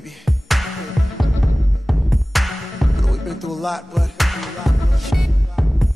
baby. I know we've been through a lot, but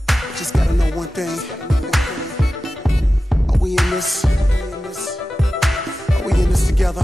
I just gotta know one thing. Are we in this? Are we in this together?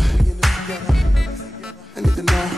I need to know.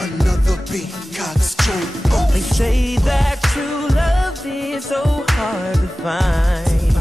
Another Peacock's joint. They say that true love is so hard to find.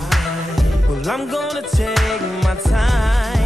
Well, I'm gonna take my time.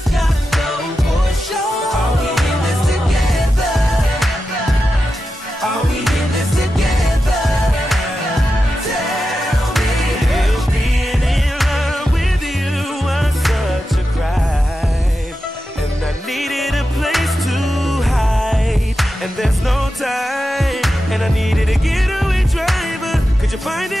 find it.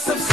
subscribe.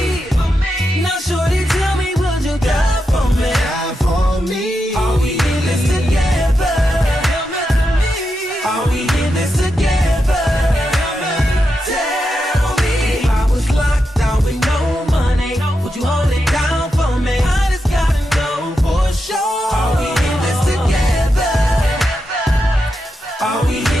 we live.